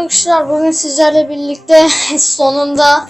arkadaşlar bugün sizlerle birlikte sonunda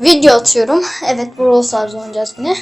video atıyorum. Evet Brawl Stars oynayacağız yine.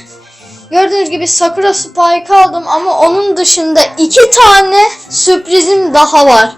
Gördüğünüz gibi Sakura Spike aldım ama onun dışında iki tane sürprizim daha var.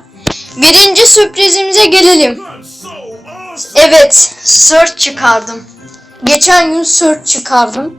Birinci sürprizimize gelelim. Evet Search çıkardım. Geçen gün Search çıkardım.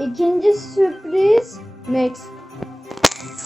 İkinci sürpriz Max.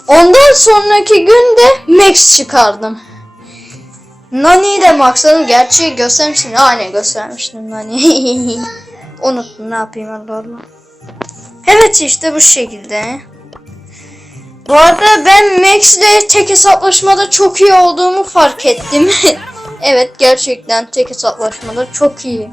Ondan sonraki gün de Max çıkardım. Nani'yi de Max'ın gerçeği göstermiştim. Aa göstermiştim Nani. Unuttum ne yapayım Allah Allah. Evet işte bu şekilde. Bu arada ben Max ile tek hesaplaşmada çok iyi olduğumu fark ettim. evet gerçekten tek hesaplaşmada çok iyi.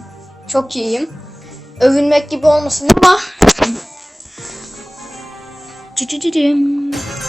Çok iyiyim. Övünmek gibi olmasın ama.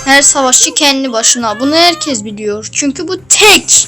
Her savaşçı kendi başına. Bunu herkes biliyor. Çünkü bu tek.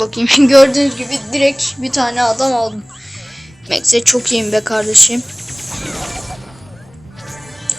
Bakayım. Gördüğünüz gibi direkt bir tane adam aldım. Max'e çok iyiyim be kardeşim.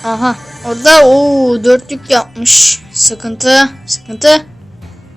Aha. Orada o dörtlük yapmış. Sıkıntı. Sıkıntı.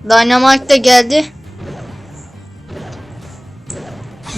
Dynamite de geldi.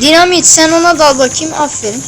Dinamit sen ona dal bakayım. Aferin.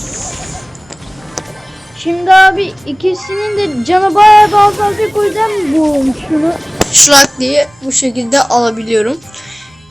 Şimdi abi ikisinin de canı bayağı da azalacak o yüzden bu şunu şlak diye bu şekilde alabiliyorum.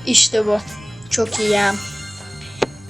İşte bu. Çok iyi ya.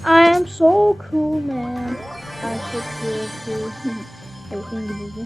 I am so cool man. I'm so cool. cool. İngilizce.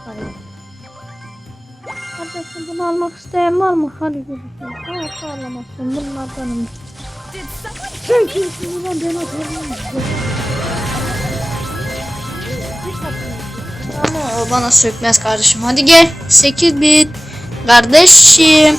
Hayır. Kardeşim bunu almak isteyen var mı? Hadi görüşürüz. Ha sağlamazsın bunlardanım. Sen kimsin ulan ben atarım. Ama o bana sökmez kardeşim. Hadi gel. 8 bit. Kardeşim.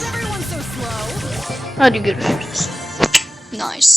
Hadi görüşürüz. Nice.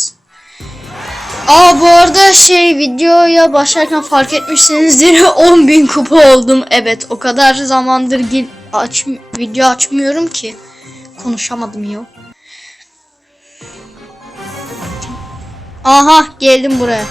Aa bu arada şey videoya başlarken fark etmişsinizdir 10.000 kupa oldum. Evet o kadar zamandır gel aç video açmıyorum ki konuşamadım ya. Aha geldim buraya.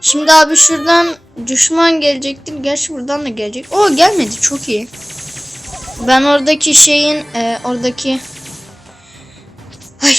Şimdi abi şuradan düşman gelecektir. Gerçi buradan da gelecek. O gelmedi çok iyi. Ben oradaki şeyin e, oradaki Ay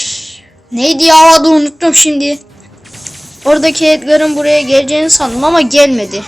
neydi ya adı unuttum şimdi. Oradaki Edgar'ın buraya geleceğini sandım ama gelmedi.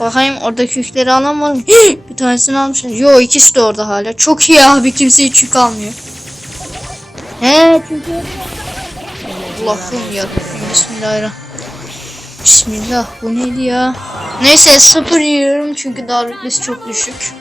Bakayım oradaki yükleri alan var mı? tanesini almışlar. Yo ikisi de orada hala. Çok iyi abi kimse hiç yük almıyor. He çünkü Allah'ım ya Bismillahirrahmanirrahim. Bismillah bu neydi ya? Neyse sıfır yiyorum çünkü daha çok düşük.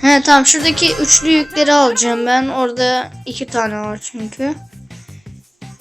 He tamam şuradaki üçlü yükleri alacağım ben. Orada iki tane var çünkü.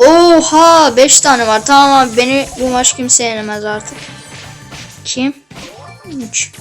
Oha 5 tane var. Tamam abi beni bu maç kimse yenemez artık. Kim? 3.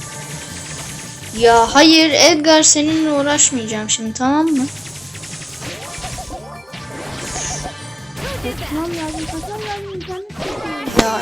Ya hayır Edgar seninle uğraşmayacağım şimdi tamam mı? Kaçmam lazım. İnternet çekmiyor. Ya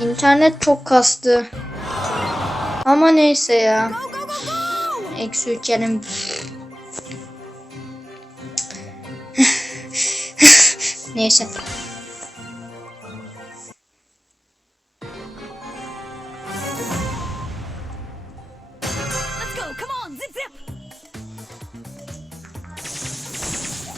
internet çok kastı. Ama neyse ya. Eksi üç yerim. Me?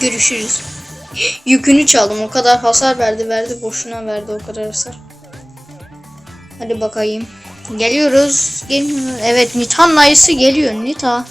Görüşürüz. Yükünü çaldım. O kadar hasar verdi verdi. Boşuna verdi o kadar hasar. Hadi bakayım. Geliyoruz. Geliyoruz. Evet Nitan ayısı geliyor. Nita.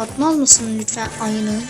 Atmaz mısın lütfen ayını?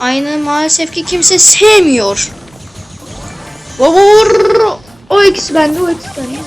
Ayını maalesef ki kimse sevmiyor. Vavur. O ikisi bende o ikisi bende.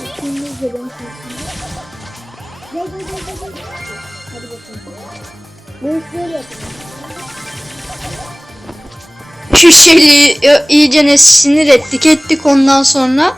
Şu şeyi iyicene sinir ettik ettik ondan sonra.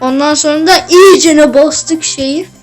Ondan sonra da iyicene bastık şeyi.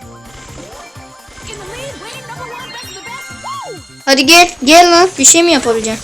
Hadi gel gel lan bir şey mi yapabileceğim?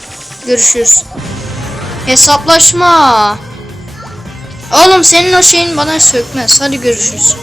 Görüşürüz. Hesaplaşma. Oğlum senin o şeyin bana sökmez. Hadi görüşürüz.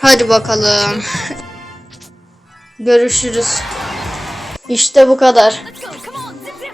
Hadi bakalım. Görüşürüz. İşte bu kadar. Let's go. Come on. Zip zip.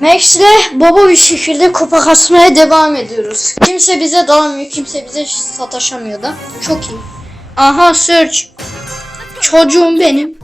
Max ile baba bir şekilde kupa kasmaya devam ediyoruz. Kimse bize dalamıyor, kimse bize sataşamıyor da. Çok iyi. Aha search. Çocuğum benim.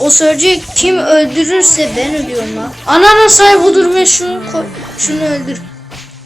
O Surge'yi kim öldürürse ben ölüyorum lan. Anana say budur ve şunu koy, şunu öldür.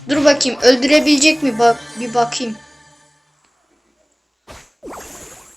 Dur bakayım öldürebilecek mi bak bir bakayım.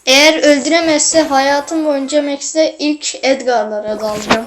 Eğer öldüremezse hayatım boyunca Max'e ilk Edgar'lara dalacağım.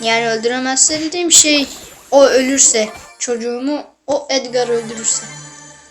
Yani öldüremezse dediğim şey o ölürse çocuğumu o Edgar öldürürse.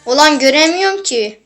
Olan göremiyorum ki.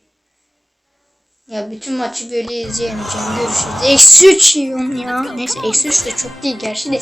Ya bütün maçı böyle izleyemeyeceğim. Görüşürüz. Eksi 3 yiyorum ya. Neyse eksi 3 de çok değil gerçi de.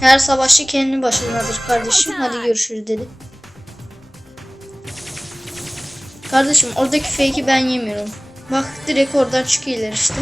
Her savaşçı kendi başınadır kardeşim. Hadi görüşürüz dedi. Kardeşim oradaki fake'i ben yemiyorum. Bak direkt oradan çıkıyorlar işte.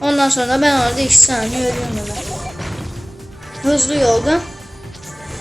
Ondan sonra ben orada 2 saniye ölüyorum hemen. Hızlı yolda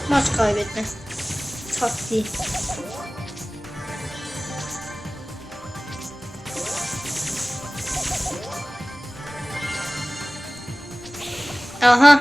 maç kaybetme. Taktiği. Aha.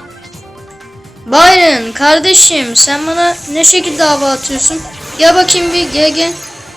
Byron kardeşim sen bana ne şekilde hava atıyorsun? Gel bakayım bir gel gel.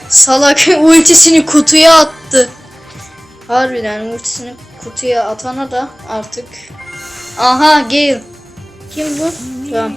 Salak ultisini kutuya attı. Harbiden ultisini kutuya atana da artık. Aha Gale. Kim bu? Tamam.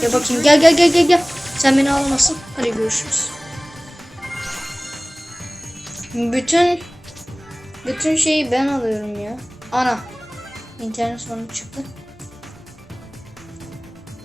Gel bakayım gel gel gel gel gel. Sen beni almasın. Hadi görüşürüz. Bütün bütün şeyi ben alıyorum ya. Ana. İnternet sorunu çıktı.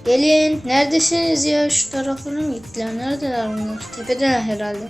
Gelin. Neredesiniz ya? Şu taraflara mı gittiler? Neredeler bunlar? Tepedeler herhalde.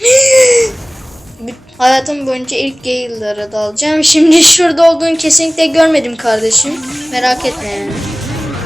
Hayatım boyunca ilk Gale'lara dalacağım. Şimdi şurada olduğunu kesinlikle görmedim kardeşim. Merak etme yani.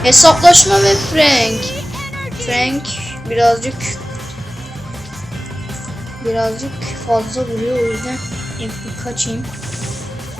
Hesaplaşma ve Frank. Frank birazcık birazcık fazla vuruyor o yüzden bir kaçayım.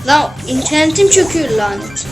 Lan internetim çöküyor lanet.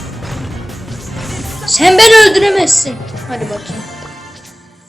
Sen beni öldüremezsin. Hadi bakayım.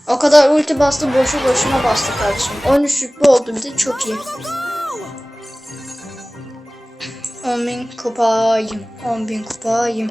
O kadar ulti bastı boşu boşuna bastı kardeşim. 13 rütbe oldu bir de çok iyi. 10.000 kupayım. 10.000 kupayım.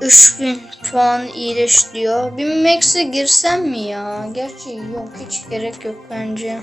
3000 puan iyileş diyor. Bir Max'e girsem mi ya? Gerçi yok hiç gerek yok bence.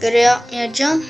Göre yapmayacağım.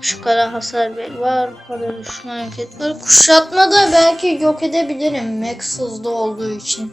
Şu kadar hasar bel var. Bu kadar düşman hareket var. Kuşatma da belki yok edebilirim. Max hızlı olduğu için.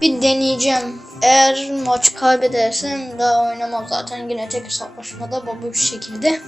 Bir deneyeceğim. Eğer maç kaybedersem daha oynamam zaten. Yine tek hesaplaşmada baba bir şekilde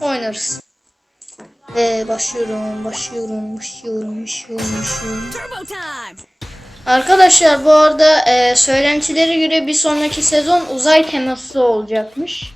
oynarız. Ve başlıyorum, başlıyorum, başlıyorum, başlıyorum, başlıyorum. Arkadaşlar bu arada e, söylentilere göre bir sonraki sezon uzay teması olacakmış.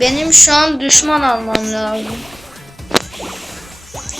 Benim şu an düşman almam lazım.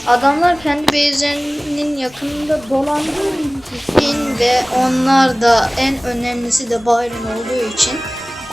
Adamlar kendi base'lerinin yakınında dolandığı için ve onlar da en önemlisi de Byron olduğu için.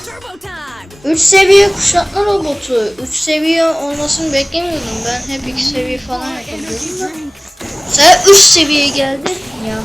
Turbo time. 3 seviye kuşatma robotu. 3 seviye olmasını beklemiyordum. Ben hep 2 seviye falan yapabiliyordum da Sen 3 seviye geldi ya.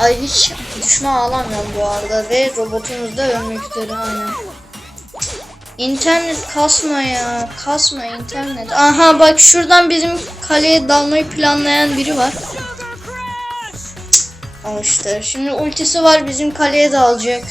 Ay hiç düşman alamıyorum bu arada ve robotumuz da ölmek üzere aynen İnternet kasma ya kasma internet Aha bak şuradan bizim kaleye dalmayı planlayan biri var Al işte şimdi ultisi var bizim kaleye dalacak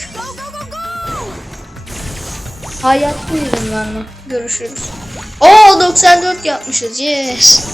Hayatta izin verme. Görüşürüz. Oo 94 yapmışız. Yes.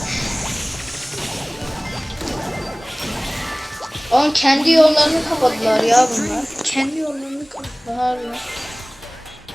Oğlum kendi yollarını kapadılar ya bunlar. Kendi yollarını kapadılar ya.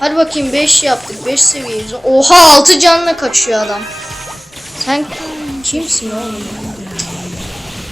Hadi bakayım 5 yaptık. 5 seviyeyiz. Oha 6 canla kaçıyor adam. Sen kimsin oğlum?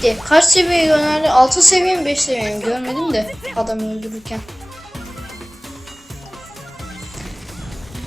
De, kaç seviye gönderdi? 6 seviye mi 5 seviye mi? Görmedim de adamı öldürürken.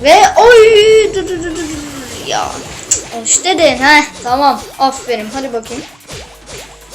Ve oy dur dur dur dur dur. ya işte de ha tamam aferin hadi bakayım.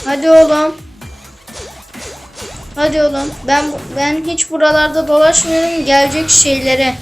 Hadi oğlum. Hadi oğlum ben ben hiç buralarda dolaşmıyorum gelecek şeylere.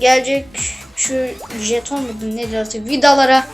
Gelecek şu jeton mudur nedir artık vidalara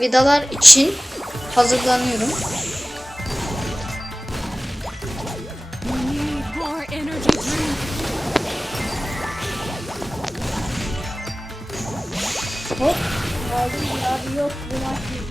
vidalar için hazırlanıyorum.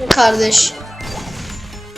Kardeş.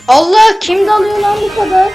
Allah kim dalıyor lan bu kadar?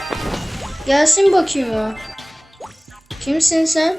Gelsin bakayım o. Kimsin sen?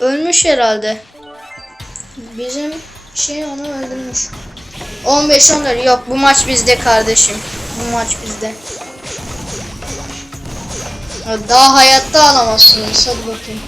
Ölmüş herhalde. Bizim şey onu öldürmüş. 15 14 yok bu maç bizde kardeşim. Bu maç bizde. Daha hayatta alamazsınız. Hadi bakayım.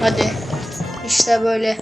Hadi. İşte böyle.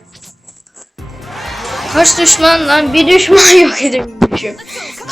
Kaç düşman lan? Bir düşman yok edebilmişim.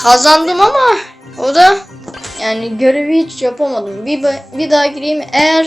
Kazandım ama o da yani görevi hiç yapamadım. Bir, bir daha gireyim. Eğer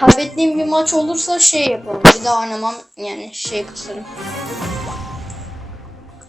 kaybettiğim bir maç olursa şey yapalım. Bir daha oynamam yani şey kısarım.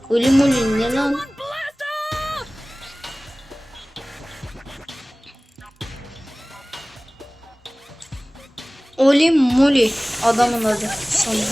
Uli muli ne lan? Oli muli adamın adı sanırım.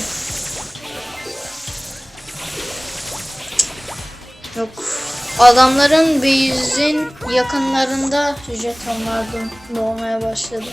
Yok. Adamların base'in yakınlarında jetonlardan doğmaya başladı.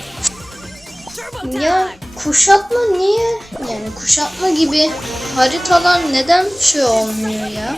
Ya kuşatma niye? Yani kuşatma gibi haritalar neden şey olmuyor ya?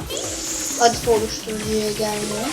Harita oluşturucuya gelmiyor.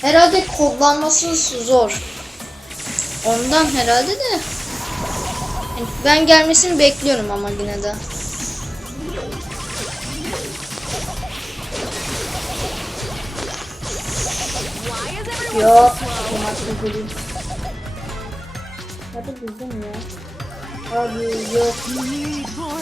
Herhalde kodlanması zor. Ondan herhalde de. Yani ben gelmesini bekliyorum ama yine de. Yok. Bizde değil. Hadi bizde mi ya? Abi yok.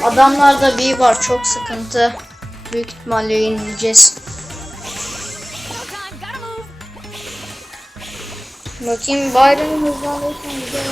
Adamlarda bir var çok sıkıntı. Büyük ihtimalle yenileceğiz. Bakayım bayramı Hızlandıysan güzel.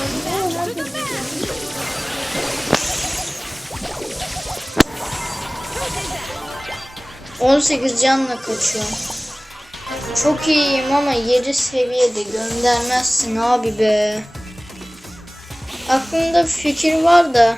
18 canla kaçıyorum. Çok iyiyim ama 7 seviyede göndermezsin abi be. Aklımda fikir var da.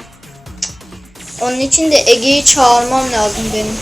Onun için de Ege'yi çağırmam lazım benim.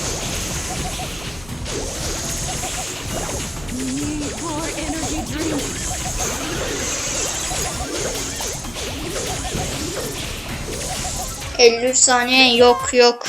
...53 saniye yok yok.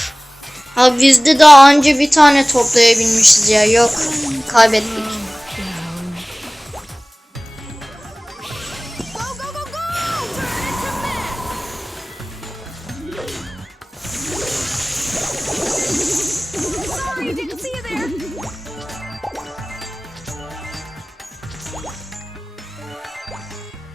Abi bizde daha anca bir tane toplayabilmişiz ya yok. Kaybettik.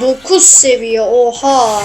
9 seviye oha.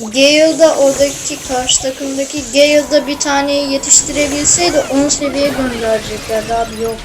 Gale'da oradaki karşı takımdaki Gale'da bir tane yetiştirebilseydi 10 seviye gönderecekler abi yok.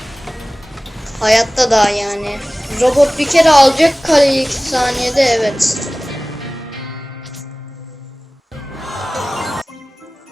Hayatta da yani. Robot bir kere alacak kaleyi 2 saniyede evet.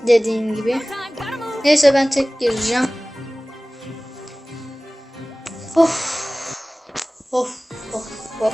Dediğim gibi. Neyse ben tek gireceğim. Of. Of. Go,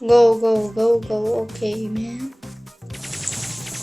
go, go, go! Go okay man.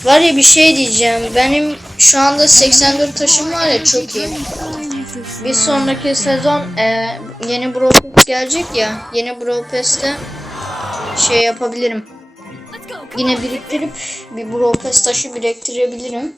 Var ya bir şey diyeceğim. Benim şu anda 84 taşım var ya çok iyi. Bir sonraki sezon e, yeni Brawl Pass gelecek ya. Yeni Brawl Pass'te şey yapabilirim. Yine biriktirip bir Brawl Pass taşı biriktirebilirim.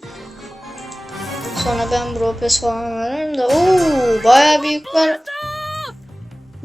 Sonra ben Brawl Pass falan alırım da ooo bayağı büyük var.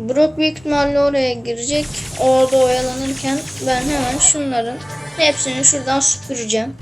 Brock büyük ihtimalle oraya girecek. Orada oyalanırken ben hemen şunların hepsini şuradan süpüreceğim.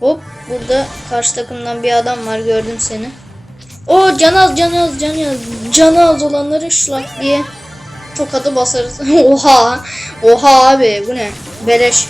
Hop burada karşı takımdan bir adam var gördüm seni. O canaz canaz canaz canaz olanları şlak diye tokadı basarız. oha oha abi bu ne? Beleş.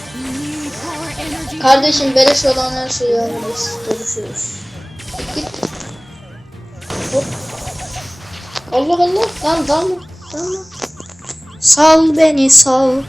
Kardeşim beleş olan her şeyi alırız. Görüşürüz. Git. Hop. Allah Allah. Lan dalma. Dalma. Sal beni sal.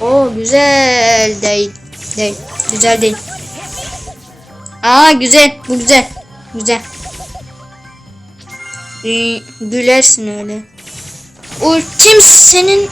O güzel değil. Değil. Güzel değil. Aa güzel. Bu güzel. Güzel. Ee, gülersin öyle. Ultim senin...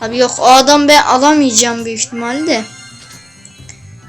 Abi yok o adam ben alamayacağım büyük ihtimalle de.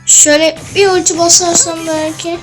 Şöyle bir ulti basarsam belki.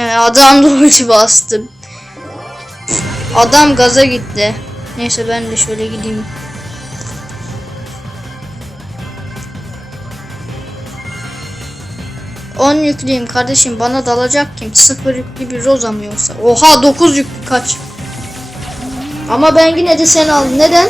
Adam da ulti bastı. Adam gaza gitti. Neyse ben de şöyle gideyim. On yüklüyüm kardeşim bana dalacak kim? Sıfır yüklü bir Roza mı yoksa? Oha 9 yüklü kaç? Ama ben yine de sen al. Neden?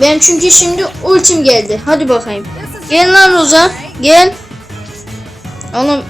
Ben çünkü şimdi ultim geldi. Hadi bakayım. Gel lan Roza. Gel. Oğlum.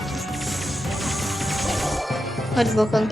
Hadi bakalım.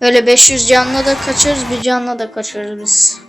Böyle 500 canla da kaçarız, bir canla da kaçarız biz.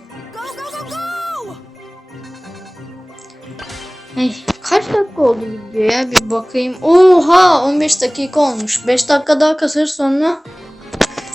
Ay, kaç dakika oldu video ya? Bir bakayım. Oha 15 dakika olmuş. 5 dakika daha kasar sonra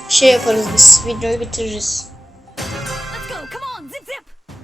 şey yaparız biz. Videoyu bitiririz.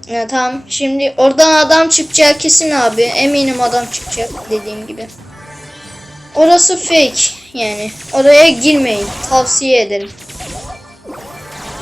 Ya tamam. Şimdi oradan adam çıkacak kesin abi. Eminim adam çıkacak dediğim gibi. Orası fake yani. Oraya girmeyin. Tavsiye ederim.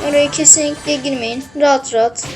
Oraya kesinlikle girmeyin. Rahat rahat.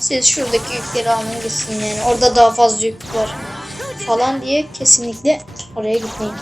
Siz şuradaki yükleri alın gitsin yani. Orada daha fazla yük var. Falan diye kesinlikle oraya gitmeyin.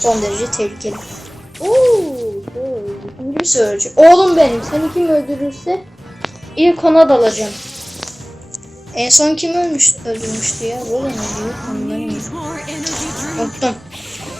Son derece tehlikeli. Oo, oo, bir sözcü. Oğlum benim. Seni kim öldürürse ilk ona dalacağım. En son kim ölmüş, öldürmüştü ya? Oğlum energy drink. Unuttum.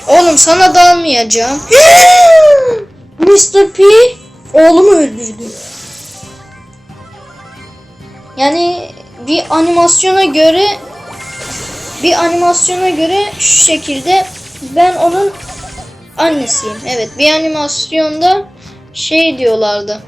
Oğlum sana dalmayacağım. Mr. P oğlumu öldürdü. Yani bir animasyona göre bir animasyona göre şu şekilde ben onun annesiyim. Evet bir animasyonda şey diyorlardı.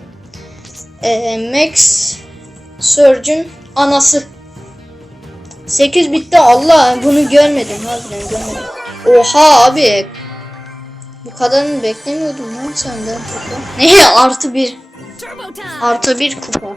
Ee, Max Surgeon anası. 8 bitti Allah bunu görmedim harbiden görmedim. Oha abi. Bu kadarını beklemiyordum lan senden kupa. Ne artı bir. Artı bir kupa.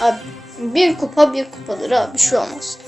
Abi bir kupa bir kupadır abi şey olmaz.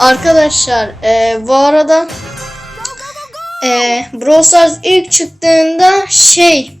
Arkadaşlar e, bu arada e, Brawl Stars ilk çıktığında şey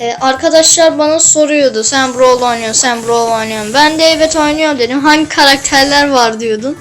e, arkadaşlar bana soruyordu sen Brawl oynuyorsun sen Brawl oynuyorsun. Ben de evet oynuyorum dedim. Hangi karakterler var diyordun.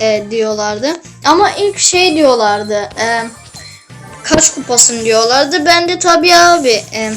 E, diyorlardı. Ama ilk şey diyorlardı. E, kaç kupasın diyorlardı. Ben de tabii abi e,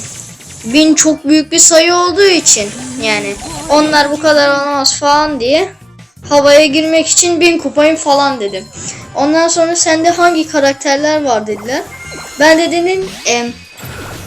bin çok büyük bir sayı olduğu için yani onlar bu kadar olmaz falan diye havaya girmek için bin kupayım falan dedim. Ondan sonra sende hangi karakterler var dediler. Ben de dedim e,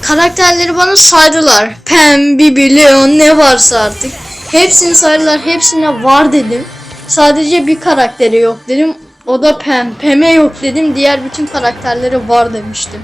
karakterleri bana saydılar. Pem, Bibi, Leon ne varsa artık. Hepsini saydılar. Hepsine var dedim. Sadece bir karakteri yok dedim. O da Pem. Pem'e yok dedim. Diğer bütün karakterlere var demiştim.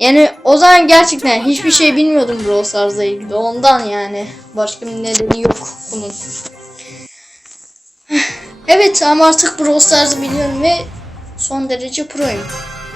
Yani o zaman gerçekten hiçbir şey bilmiyordum Brawl Stars'la ilgili. Ondan yani. Başka bir nedeni yok bunun. Evet ama artık Brawl Stars'ı biliyorum ve son derece proyum.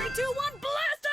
3, 2, 1, blast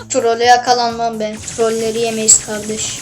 off! Trolle yakalanmam ben. Trolleri yemeyiz kardeş.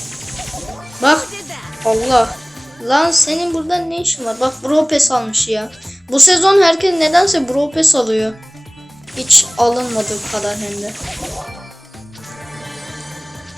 Bak? Allah. Lan senin burada ne işin var? Bak Bro Pass almış ya. Bu sezon herkes nedense Bro Pass alıyor. Hiç alınmadığı kadar hem de.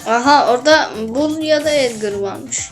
Aha orada Bull ya da Edgar varmış.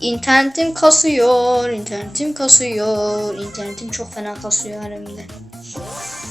İnternetim kasıyor, internetim kasıyor, internetim çok fena kasıyor harimde.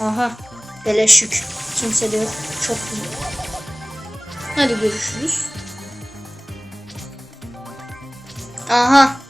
Aha, beleş yük. Kimse de yok. Çok iyi. Hadi görüşürüz. Aha.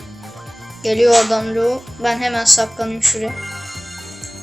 Geliyor oradan Lu. Ben hemen saklanayım şuraya.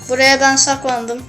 Buraya ben saklandım.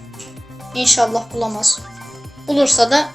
İnşallah bulamaz. Bulursa da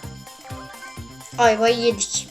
ayvayı yedik.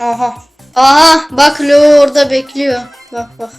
Aha. Aha bak Lu orada bekliyor. Bak bak.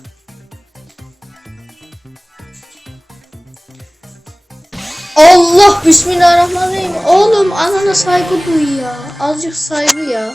Allah bismillahirrahmanirrahim. Oğlum anana saygı duy ya. Azıcık saygı ya.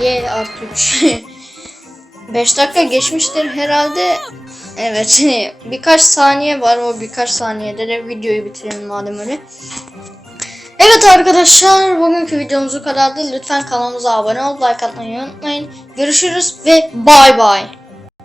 Ye artı 3. 5 dakika geçmiştir herhalde. Evet birkaç saniye var o birkaç saniyede de videoyu bitirelim madem öyle. Evet arkadaşlar bugünkü videomuz bu kadardı. Lütfen kanalımıza abone olup like atmayı unutmayın. Görüşürüz ve bay bay.